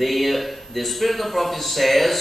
The, uh, the Spirit of prophecy says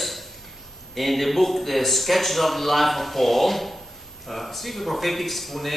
in the book, The Sketches of the Life of Paul, Uh, Sfântul Profetic spune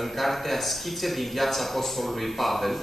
în cartea Schițe din viața Apostolului Pavel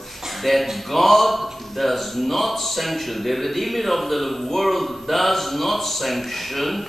that God does not sanction, the Redeemer of the world does not sanction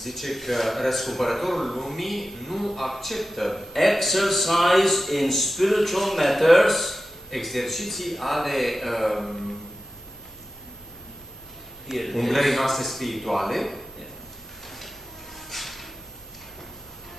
zice că răscumpărătorul lumii nu acceptă exercise in spiritual matters exerciții ale um, Here it is. umblării noastre spirituale.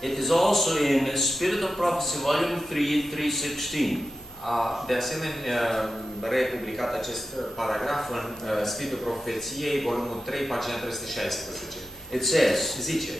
It is also in Spirit of Prophecy, volume 3, 316. A, de asemenea, republicat acest uh, paragraf în uh, Spiritul Profeției, volumul 3, pagina 316. It says, Zice,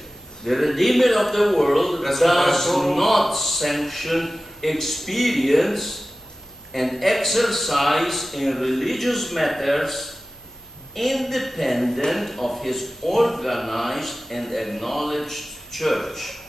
The Redeemer of the world does Răscumpărătorul- not sanction experience and exercise in religious matters independent of his organized and acknowledged church.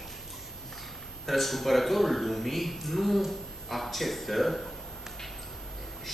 Răscumpărătorul lumii nu acceptă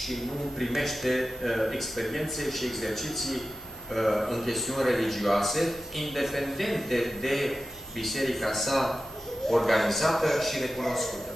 și nu primește uh, experiențe și exerciții uh, în chestiuni religioase, independente de biserica sa organizată și recunoscută.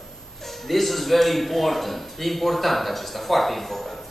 This is very important. E important acesta, foarte important.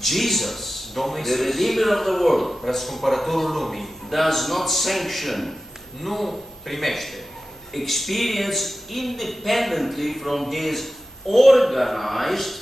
Jesus, Domnul the Iisus, Redeemer of the world, răscumpărătorul lumii, does not sanction nu primește experience independently from his organized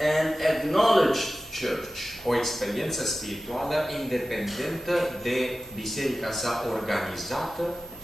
and acknowledged church. o experiență spirituală independentă de biserica sa organizată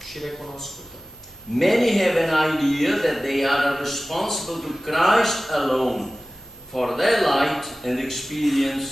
și recunoscută. Many have an idea that they are responsible to Christ alone for their light and experience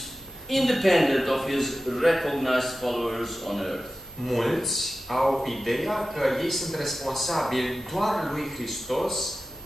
independent of his recognized followers on earth. Mulți au ideea că ei sunt responsabili doar lui Hristos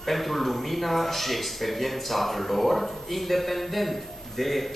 pentru lumina și experiența lor, independent de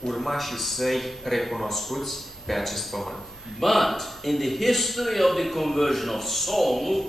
urmașii săi recunoscuți pe acest pământ. But in the history of the conversion of Saul,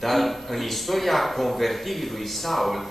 Dar în istoria convertirii lui Saul,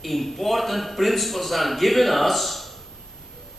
important principles are given us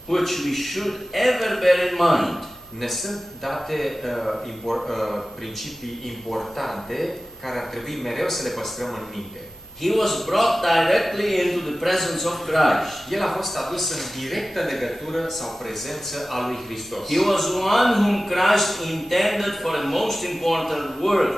which we should ever bear in mind. ne sunt date uh, impor, uh, principii importante care ar trebui mereu să le păstrăm în minte. He was brought directly into the presence of Christ. El a fost adus în directă legătură sau prezență a lui Hristos. He was one whom Christ intended for a most important work.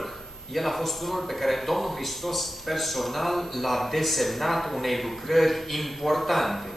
El a fost unul pe care Domnul Hristos personal l-a desemnat unei lucrări importante.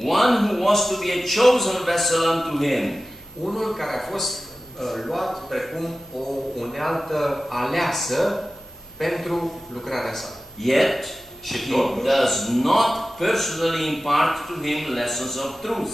One who was to be a chosen vessel unto him. Unul care a fost uh, luat precum o unealtă aleasă pentru lucrarea sa. Yet, Și he totuși, does not personally impart to him lessons of truth.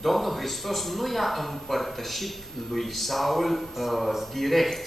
Domnul Hristos nu i-a împărtășit lui Saul uh, direct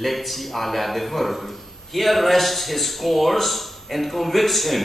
lecții ale adevărului. He arrests his course and convicts him.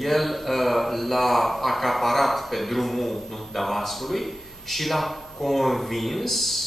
El uh, l-a acaparat pe drumul Damascului și l-a convins,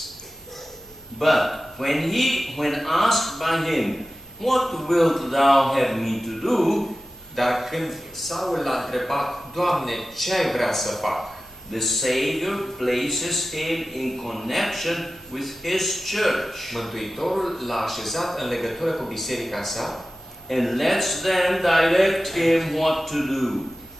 But when he, when asked by him, What wilt thou have me to do? dar când Saul l-a întrebat, Doamne, ce ai vrea să fac? The Savior places him in connection with his church Mântuitorul l-a așezat în legătură cu biserica sa and lets them direct him what to do.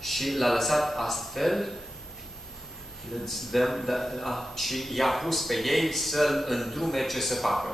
și l-a lăsat astfel let's them, da, a, și i-a pus pe ei să-l îndrume ce să facă.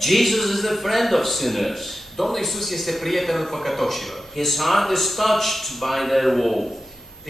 Jesus is the friend of sinners. Domnul Isus este prietenul păcătoșilor. His heart is touched by their woe.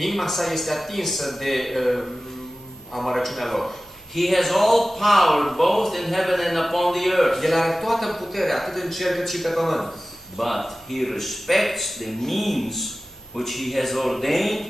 Inima sa este atinsă de uh, amărăciunea lor. He has all power both in heaven and upon the earth. El are toată puterea, atât în cer cât și pe pământ. But he respects the means which he has ordained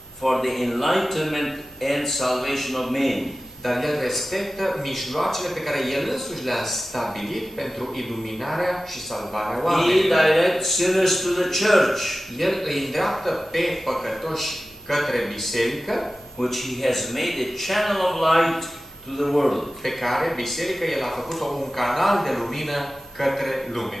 for the enlightenment and salvation of men. Dar el respectă mijloacele pe care el însuși le-a stabilit pentru iluminarea și salvarea He oamenilor. directs sinners to the church, El îi îndreaptă pe păcătoși către biserică, which he has made a channel of light to the world. pe care biserică el a făcut-o un canal de lumină către lume.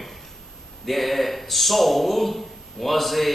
The Saul was a,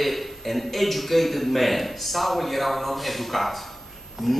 an educated man. Saul era un om educat.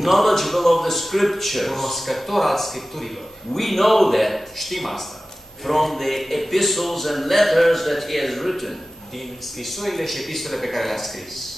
knowledgeable of the scriptures. cunoscător al Scripturilor. We know that Știm asta. from the epistles and letters that he has written. Din scrisorile și epistole pe care le-a scris.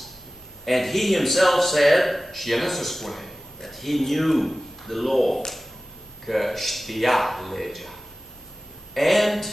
And he himself said Și el însuși spune that he knew the law. că știa legea. And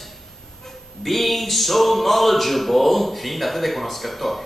being so knowledgeable, Fiind atât de cunoscător,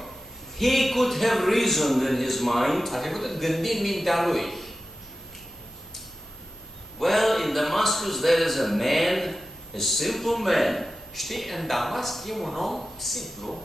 he could have reasoned in his mind a trecut gândind mintea lui. well, in Damascus there is a man, a simple man. Știi, în Damasc e un om simplu.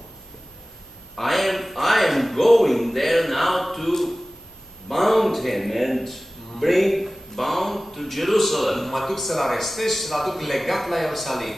I am, I am going there now to bound him and bring bound to Jerusalem. Mă duc să-l arestez și să-l aduc legat la Ierusalim.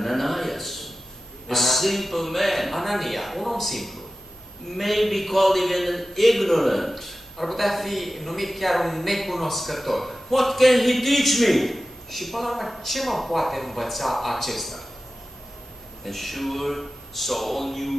Ananias, a Ana- simple man, Anania, un om simplu. maybe called even ignorant. Ar putea fi numit chiar un necunoscător. What can he teach me? Și până la urmă, ce mă poate învăța acesta? And sure, Saul knew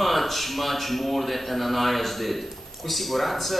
much, much more than Ananias did. Cu siguranță,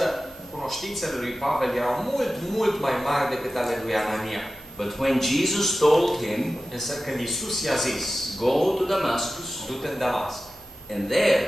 cunoștințele lui Pavel erau mult, mult mai mari decât ale lui Anania. But when Jesus told him, Însă când Isus i-a zis, Go to Damascus, du-te în Damasc, and there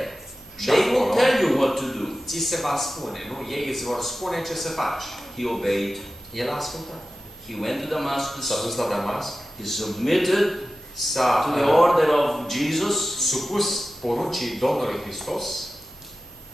they will tell you what to do. ți se va spune, nu? Ei îți vor spune ce să faci. He obeyed. El a ascultat. He went to Damascus. S-a dus la Damasc, He submitted s-a to the uh, order of Jesus, supus poruncii Domnului Hristos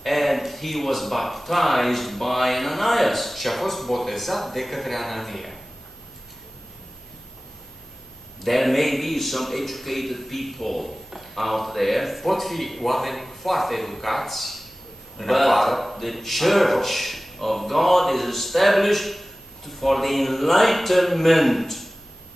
and he was baptized by Ananias. și a fost botezat de către Anania. There may be some educated people out there, Pot fi oameni foarte educați în afară, but the church of God is established for the enlightenment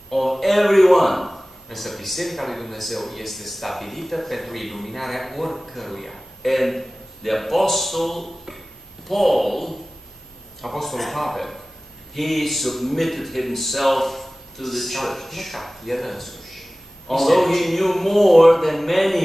of everyone. însă Biserica lui Dumnezeu este stabilită pentru iluminarea oricăruia. And the apostle Paul, Apostolul Pavel he submitted himself to the s-a church. plecat, el însuși. Although he knew more than many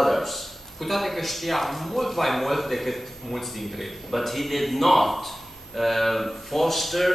others, Cu toate că știa mult mai mult decât mulți dintre ei. but he did not uh, foster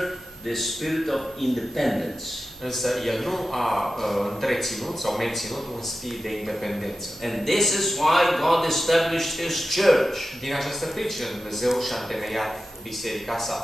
the spirit of independence. Însă el nu a uh, întreținut sau menținut un spirit de independență. And this is why God established his church. Din această pricină Dumnezeu și-a întemeiat biserica sa.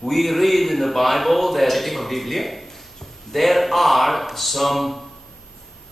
We read in the Bible that Citim în Biblie there are some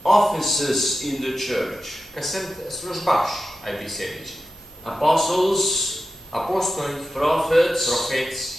offices in the church că sunt slujbași ai bisericii. apostles, Apostoli, prophets. profeți,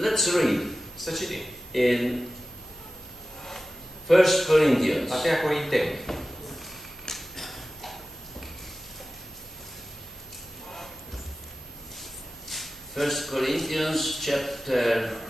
Let's read să citim. in 1 Corinthians. Corinteni. First Corinthians chapter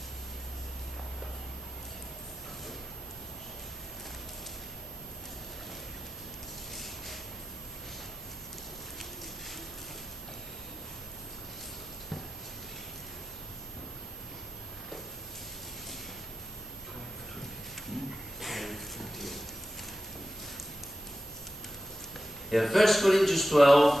Yeah, 1 Corinthians 12,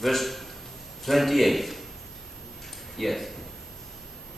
verse 28. Yes.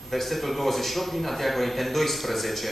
Versetul 28 din Atea Corinteni 12.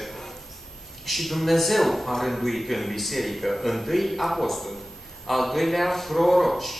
Și Dumnezeu a rânduit în biserică întâi apostoli, al doilea proroci,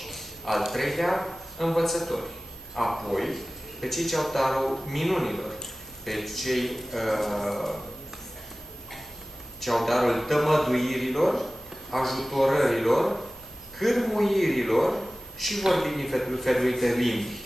al treilea învățători, apoi pe cei ce au darul minunilor, pe cei uh, ce au darul tămăduirilor, ajutorărilor, cârmuirilor și vorbirii felului de limbi.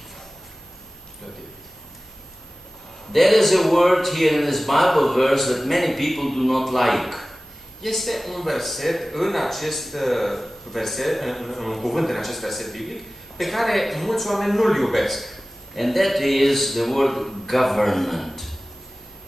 There is a word here in this Bible verse that many people do not like. Este un verset în acest uh, verset, în, în, un cuvânt în acest verset biblic, pe care mulți oameni nu-l iubesc. And that is the word government.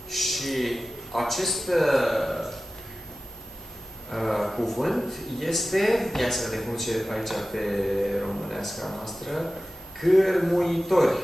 Și acest uh, uh, cuvânt este, ia să vedem cum zice aici pe românească noastră, cârmuitori.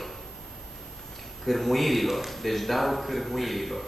Cârmuirilor. Deci darul cârmuirilor.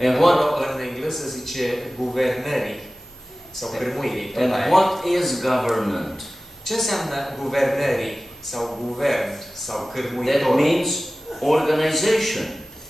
And what, Acolo, în engleză zice guvernării sau cârmuirii. tot and aia. what is government? Ce înseamnă guvernării sau guvern sau That cârmuitor? means organization.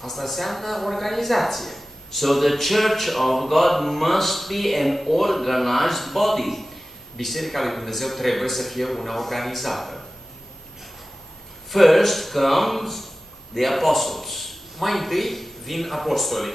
Asta înseamnă organizație. So the church of God must be an organized body. Biserica lui Dumnezeu trebuie să fie una organizată. First comes the apostles, Mai întâi vin apostolii,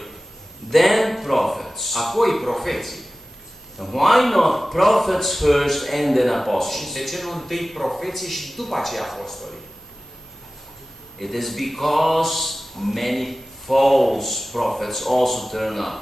then prophets. apoi profeții. And why not prophets first and then Și apostles? de ce nu întâi profeții și după aceea apostolii? It is because many false prophets also turn up.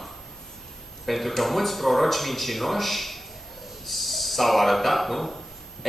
Pentru că mulți proroci mincinoși s-au arătat, nu?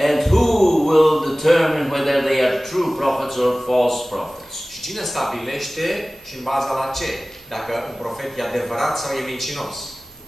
And who will determine whether they are true prophets or false prophets? Și cine stabilește și în baza la ce? Dacă un profet e adevărat sau e mincinos?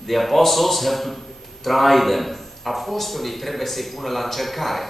The apostles have to try them. Apostolii trebuie să-i pună la încercare.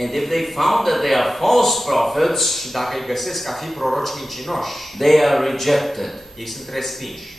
And if they found that they are false prophets, Și dacă îi găsesc a fi proroci mincinoși, they are rejected. ei sunt respinși.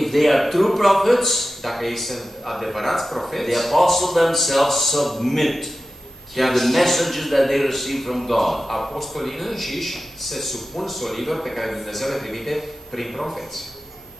If they are true prophets, Dacă ei sunt adevărați profeți, the apostles themselves submit to the messages that they receive from God. apostolii înșiși se supun solilor pe care Dumnezeu le trimite prin profeți.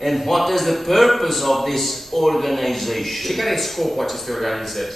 And what is the purpose of this Și organization? care e scopul acestei organizări?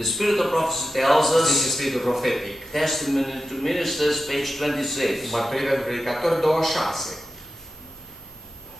The Spirit of Prophecy tells Zice us, Spiritul Profetic. Testimony to Ministers, page 26, Mărturile de predicator 26.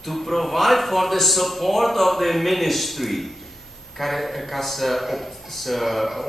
to provide for the support of the ministry Care, ca să, să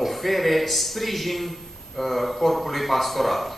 ofere sprijin uh, corpului pastoral.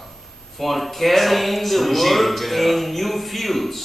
for carrying the Slujire, work în general. in new fields,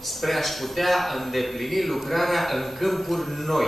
Spre a-și putea îndeplini lucrarea în câmpuri noi.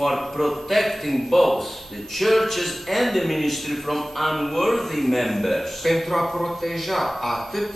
For protecting both the churches and the ministry from unworthy members, Pentru a proteja atât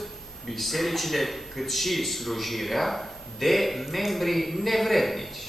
bisericile cât și slujirea de membrii nevrednici.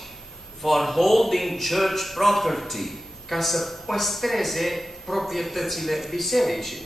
for holding church property, Ca să păstreze proprietățile bisericii.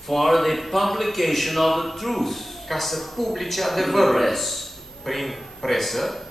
for the publication of the truth. Ca să publice in the adevărul. press, prin presă,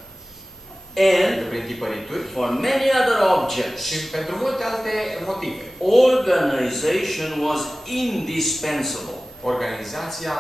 and prin tipărituri for many other objects. și pentru multe alte motive. Organization was indispensable. Organizația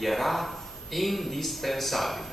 era indispensabilă.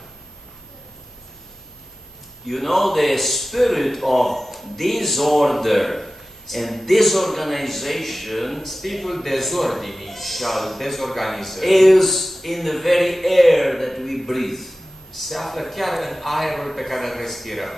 You know, the spirit of disorder and disorganization Spiritul dezordinii și al dezorganizării is in the very air that we breathe. Se află chiar în aerul pe care îl respirăm.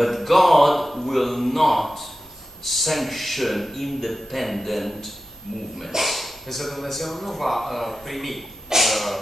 But God will not sanction independent movements. Însă Dumnezeu nu va uh, primi uh,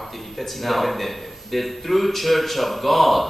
activități No. independente. The true church of God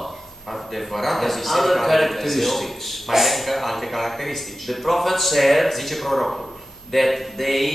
Adevărata has biserică other a lui Dumnezeu characteristics. mai are încă alte caracteristici. The prophet said Zice prorocul that they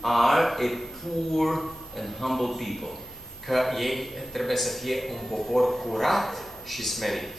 are a poor and humble people. Că ei trebuie să fie un popor curat și smerit.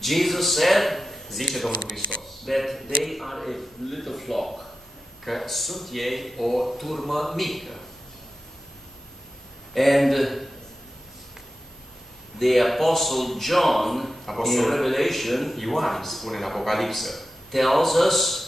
Jesus said Zice Domnul Hristos that they are a little flock. că sunt ei o turmă mică. And the Apostle John in Apostolul Revelation Ioan spune în Apocalipsă tells us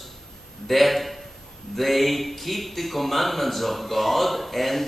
that they keep the commandments of God and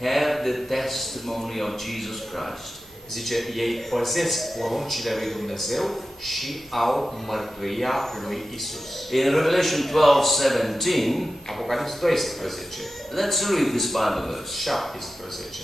have the testimony of Jesus Christ. Zice, ei păzesc poruncile lui Dumnezeu și au mărturia lui Isus. In Revelation 12 Apocalipsa 12, 17, let's read this Bible verse. 17.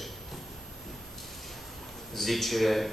Zice,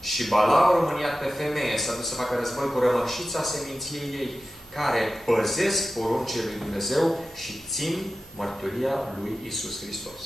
și Balaur mâniat pe femeie s-a dus să facă război cu rămășița seminției ei, care păzesc poruncile lui Dumnezeu și țin mărturia lui Isus Hristos.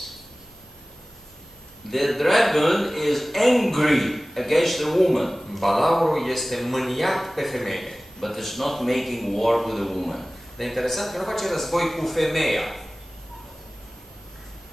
The dragon is angry against the woman, Balaurul este mâniat pe femeie. but is not making war with the woman. Dar interesant că nu face război cu femeia,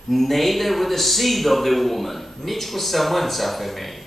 Neither with the seed of the woman, nici cu sămânța femeii,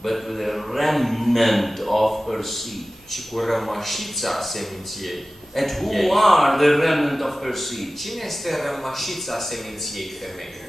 but with the remnant of her seed. Ci cu rămășița seminției. And who Yeah. are the remnant of her seed? Cine este rămășița seminției femeii?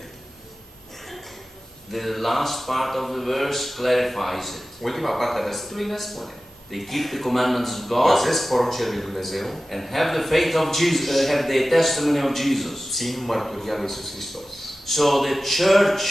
The last part of the verse clarifies it. Ultima parte a versetului ne spune. They keep the commandments of God Păzesc poruncile lui Dumnezeu, and have the faith of Jesus, uh, have the testimony of Jesus. țin mărturia lui Isus Hristos. So the church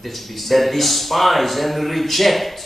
Deci that despise and reject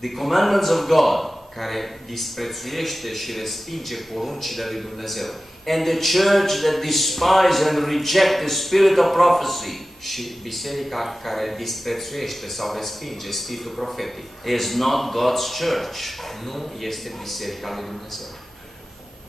the commandments of God care disprețuiește și respinge poruncile lui Dumnezeu and the church that despise and reject the spirit of prophecy și biserica care disprețuiește sau respinge spiritul profetic is not God's church. nu este biserica lui Dumnezeu.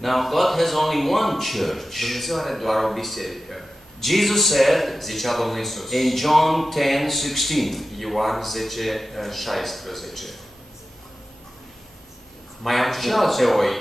Now God has only one church. Dumnezeu are doar o biserică. Jesus said Zicea Domnul Isus. in John 10:16, Ioan 10, eh, 16. Mai am și alte oi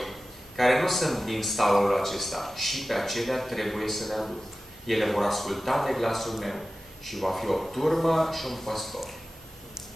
care nu sunt din stalul acesta și pe acelea trebuie să le aduc. Ele vor asculta de glasul meu și va fi o turmă și un păstor.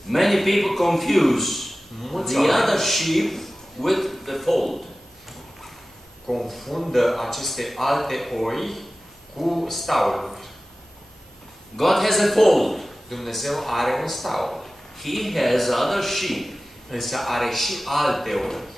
Many people confuse Mulți the oameni other sheep with the fold. confundă aceste alte oi cu staul. God has a fold. Dumnezeu are un staul, He has other sheep. însă are și alte oi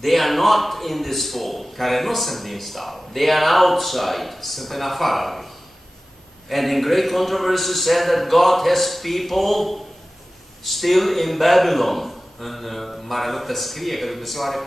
They are not in this fold. care nu sunt din staul, They are outside. sunt în afara lui. And in great controversy said that God has people still in Babylon. În uh, Mare Luptă scrie că Dumnezeu are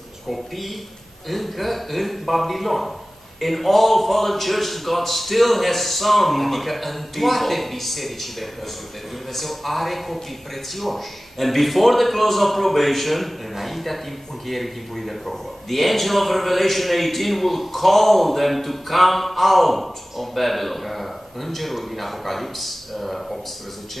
copii încă în Babilon. In all fallen churches, God still has some Adică în toate people. bisericile căzute, Dumnezeu are copii prețioși. And before the close of probation, Înaintea timp, încheierii timpului de probă. the angel of Revelation 18 will call them to come out of Babylon. Uh, Îngerul din Apocalips uh, 18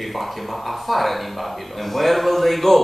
îi va chema afară din Babilon. And where will they go?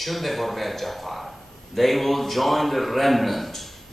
Și unde vor merge afară? They will join the remnant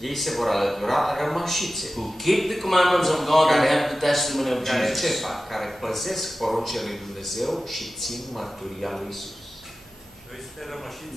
Ei se vor alătura rămășițe. who keep the commandments of God and have the testimony of Care ce Jesus. fac? Care păzesc poruncile lui Dumnezeu și țin mărturia lui Isus.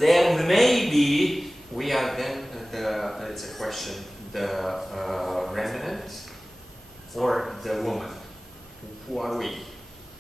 There may be We are then uh, the, it's a question, the uh, remnant or the woman? Who are we?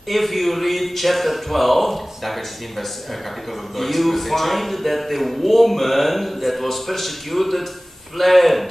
If you read chapter 12, Dacă citim vers, uh, capitolul you 12, find that the woman that was persecuted fled.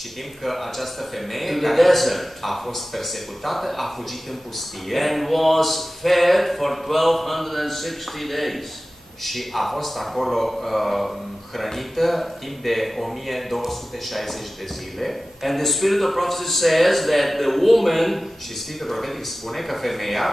Citim că această femeie to the care desert. a fost persecutată a fugit în pustie. And was fed for 1260 days. și a fost acolo uh, hrănită timp de 1260 de zile. And the spirit of prophecy says that the woman și Sfântul Profetic spune că femeia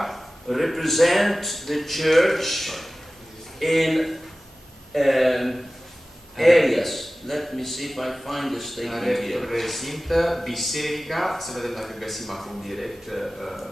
represent the church in um, areas. Let me see if I find the statement here. reprezintă biserica, să vedem dacă găsim acum direct uh,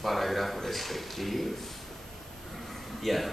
paragraful respectiv. Yeah.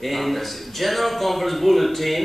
In General Conference Bulletin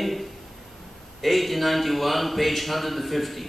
1891, page 150.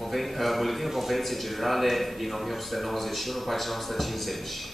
Confer- uh, Buletinul Conferinței Generale din 1891, pagina 150.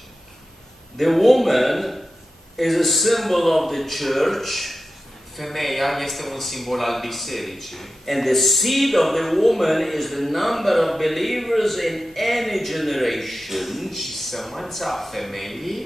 The woman is a symbol of the church, Femeia este un simbol al bisericii and the seed of the woman is the number of believers in any generation. și sămânța femeii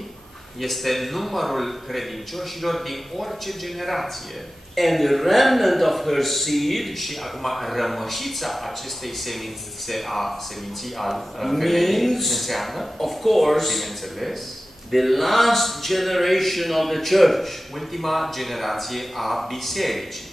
este numărul credincioșilor din orice generație. And the remnant of her seed Și acum rămășița acestei semințe a seminții al uh, femeii Means- înseamnă, of course, bineînțeles, the last generation of the church. ultima generație a bisericii.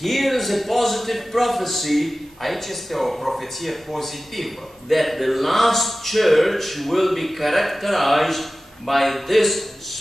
Here is a positive prophecy Aici este o profeție pozitivă that the last church will be characterized by this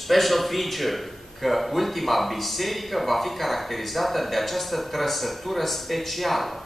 special feature. că ultima biserică va fi caracterizată de această trăsătură specială.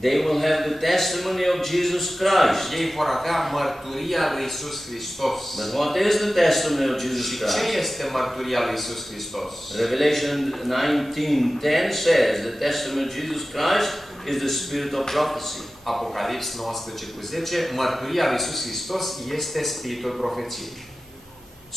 They will have the testimony of Jesus Christ. Ei vor avea mărturia lui Isus Hristos. But what is the testimony of Jesus Și ce Christ? este mărturia lui Isus Hristos? Revelation 19:10 says the testimony of Jesus Christ is the spirit of prophecy. Apocalips 19 cu 10, mărturia lui Isus Hristos este spiritul profeției.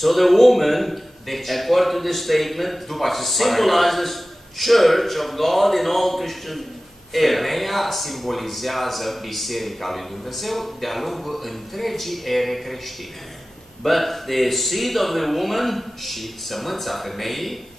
So the woman, Deci, according to this statement, după acest paragraf, symbolizes church of God in all Christian era. femeia simbolizează Biserica lui Dumnezeu de-a lungul întregii ere creștine. But the seed of the woman Și sămânța femeii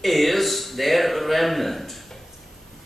is their remnant.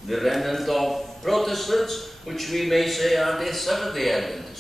The remnant of Protestants, which we may say are the Seventh-day Adventists.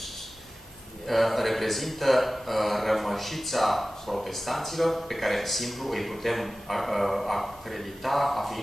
uh, reprezintă uh, rămășița protestanților pe care simplu îi putem uh, uh, acredita a fi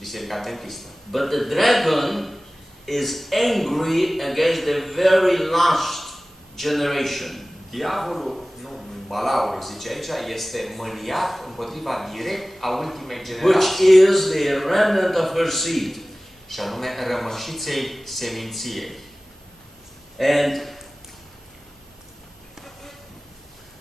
Biserica Adventistă. But the dragon is angry against the very last generation. Diavolul, nu, balaurul zice aici, este mâniat împotriva direct a ultimei which generații, is the remnant of her seed. și anume rămășiței seminției. And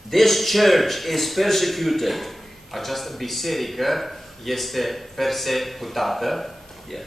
this church is persecuted. Această biserică este persecutată. Yeah.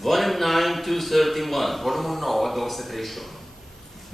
Volume 9, 231. Volumul 9, 231.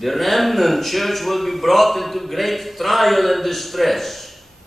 The remnant church will be brought into great trial and distress.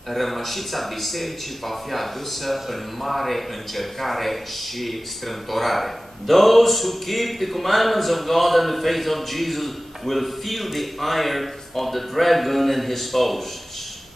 Rămășița bisericii va fi adusă în mare încercare și strâmtorare. Those who keep the commandments of God and the faith of Jesus will feel the ire of the dragon and his hosts.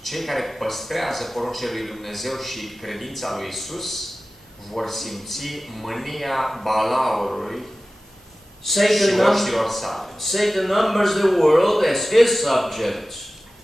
Cei care păstrează poruncile lui Dumnezeu și credința lui Isus vor simți mânia balaurului și Satan, num- oștilor sale. Satan numbers the world as his subjects.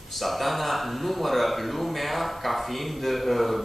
Satana numără lumea ca fiind uh,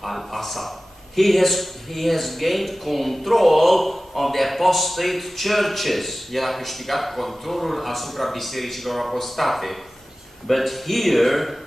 al a sa. He has, he has gained control of the apostate churches. El a câștigat controlul asupra bisericilor apostate. But here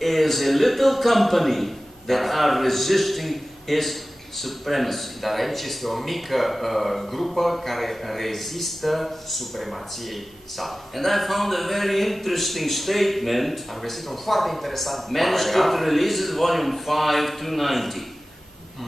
is a little company that are resisting his supremacy. Dar aici este o mică uh, grupă care rezistă supremației sale. And I found a very interesting statement, Am găsit un foarte interesant Manuscript paragraf, Releases, Volume 5, 290.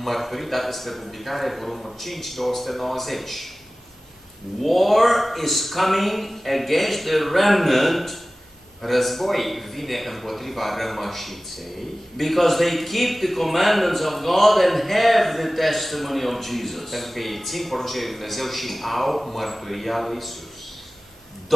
mărturit dat despre publicare, volumul 5, 290. War is coming against the remnant Război vine împotriva rămășiței because they keep the commandments of God and have the testimony of Jesus. pentru că ei țin poruncile lui Dumnezeu și au mărturia lui Isus.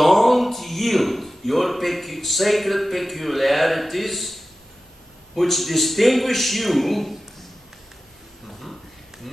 Don't yield your pecu- sacred peculiarities which distinguish you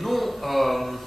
Nu um,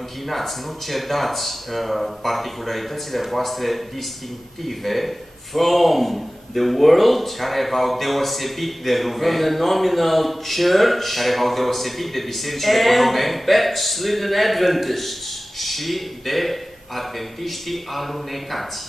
închinați, nu cedați uh, particularitățile voastre distinctive from the world, care v-au deosebit de from lume, the nominal church, care v-au deosebit de bisericile cu nume and backslidden Adventists. și de adventiștii alunecați.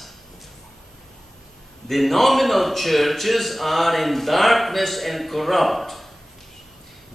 The nominal churches are in darkness and corrupt.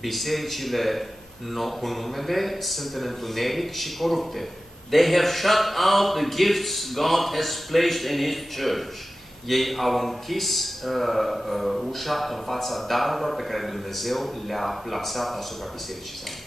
Bisericile no, cu numele sunt în întuneric și corupte. They have shut out the gifts God has placed in His church. Ei au închis uh, uh, ușa în fața darurilor pe care Dumnezeu le-a plasat asupra bisericii sale.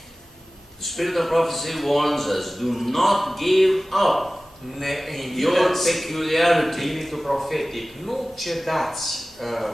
The Spirit of prophecy warns us do not give up Ne your invitați peculiarity. spiritul profetic. Nu cedați uh,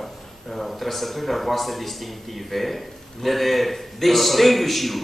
uh, trăsăturilor voastre distinctive, nu That le Distinguish you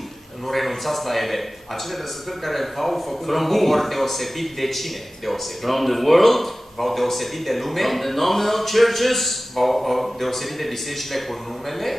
nu renunțați la ele. Acele trăsături care v-au făcut From un whom? popor deosebit de cine? Deosebit. from the world, V-au deosebit de lume, from the nominal churches, v-au uh, deosebit de bisericile cu numele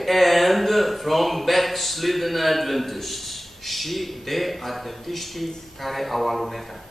and from backslidden Adventists. și de adventiștii care au alunecat.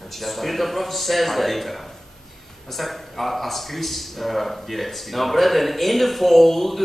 Deci, The iată, Spirit of prophecy says that. adică, Asta a, a scris uh, direct. Spiritul. Now, brethren, in the fold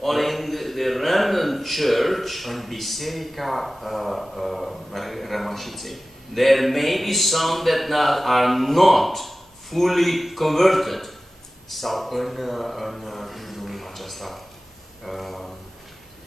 or in the, the remnant church, În biserica uh, uh, ră- rămășiței there may be some that not, are not fully converted. sau în, uh, în, uh, cum numim aceasta, uh,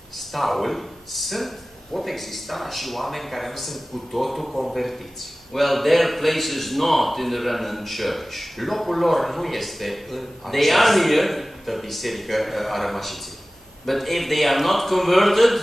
staul, sunt, pot exista și oameni care nu sunt cu totul convertiți. Well, their place is not in the remnant church. Locul lor nu este în They are here, această biserică uh, a rămășiții. But if they are not converted,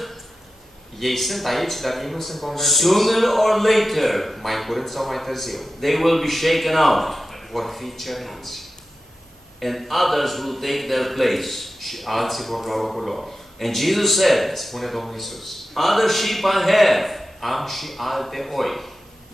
Ei sunt aici, dar ei nu sunt convertiți. sooner or later Mai curând sau mai târziu they will be shaken out vor fi cerniți and others will take their place. și alții vor lua locul lor. And Jesus said, Spune Domnul Isus. Other sheep I have, Am și alte oi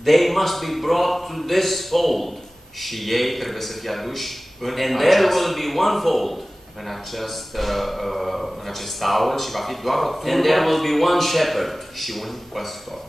they must be brought to this fold, și ei trebuie să fie aduși în, and there acest, will be one fold, în, acest, uh, în acest taul și va fi doar o and there turmă will be one shepherd. și un păstor.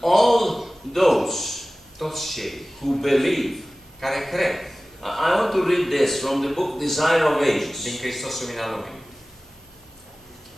All those Toți cei who believe. care cred I I want to read this from the book Desire of din Ages, Hristos Lumina Lumii,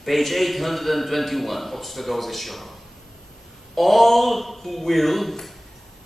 page 821. 821. All who will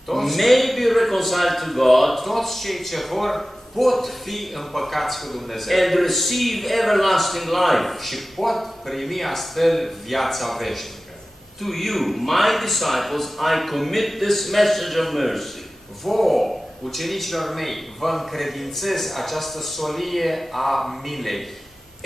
Toți, may be reconciled to God toți cei ce vor pot fi împăcați cu Dumnezeu and receive everlasting life. și pot primi astfel viața veșnică. To you, my disciples, I commit this message of mercy. Vouă, ucenicilor mei, vă încredințez această solie a milei.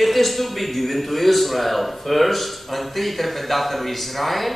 It is to be given to Israel first, Întâi trebuie dată lui Israel,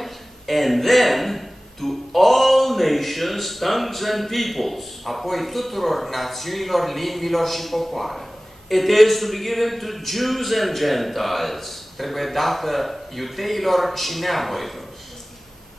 and then to all nations, tongues, and peoples. apoi tuturor națiunilor, limbilor și popoarelor. It is to be given to Jews and Gentiles. Trebuie dată iudeilor și neamurilor.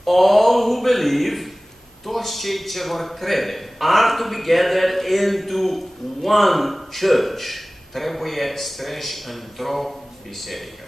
All who believe Toți cei ce vor crede are to be gathered into one church. trebuie strânși într-o biserică.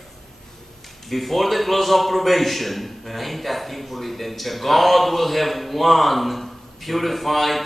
Before the close of probation, Înaintea timpului de încercare, God will have one purified,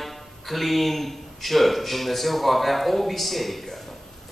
clean church. Dumnezeu va avea o biserică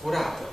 curată,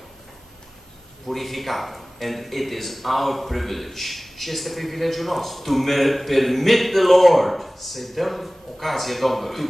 purificată. And it is our privilege Și este privilegiul nostru to mer- permit the Lord să-i dăm ocazie Domnului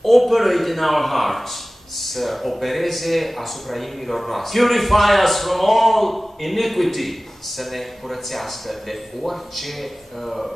operate in our hearts, să opereze asupra inimilor noastre, purify us from all iniquity, să ne curățească de orice uh,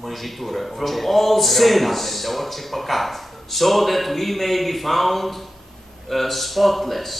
mânjitură, From orice all răutate, sins. de orice păcat, so that we may be found uh, spotless.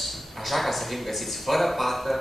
Așa ca să fim găsiți fără pată.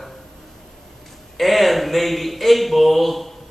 And may be able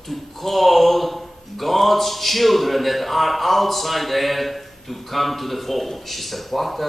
to call God's children that are outside there to come to the fold. și să poată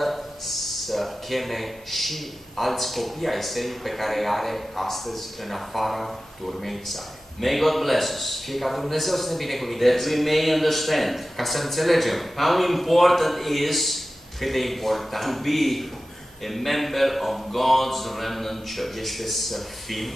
să cheme și alți copii ai săi pe care îi are astăzi în afara turmei sale. May God bless us Fie ca Dumnezeu să ne that binecuvinteze, we may understand ca să înțelegem how important is cât de to important be a member of God's remnant church. este să fim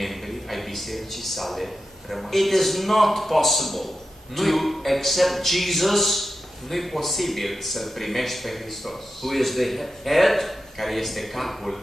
membri ai bisericii sale rămâși. It is not possible to Nu- accept Jesus, Nu-i posibil să-L primești pe Hristos, who is the head, care este capul,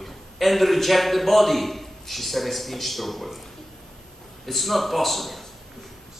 and reject the body. și să respingi trupul. It's not possible.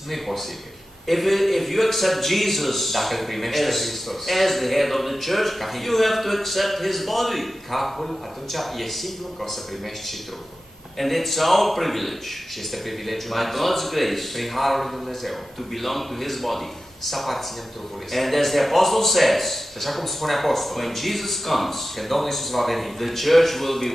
Nu-i posibil. If, if you accept Jesus Dacă îl primești pe as, Hristos, as the head of the church, you have to accept his body. capul, atunci e simplu că o să primești și trupul. And it's our privilege, Și este privilegiul by nostru, God's grace, prin Harul lui Dumnezeu, to belong to his body. Să aparținem trupului său. And as the apostle says, Și așa cum spune Apostolul, when Jesus comes, când Domnul Iisus va veni, the church will be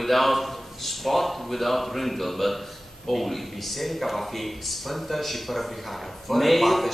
without spot, without wrinkle, but holy. biserica va fi sfântă și fără prihană, fără May- pată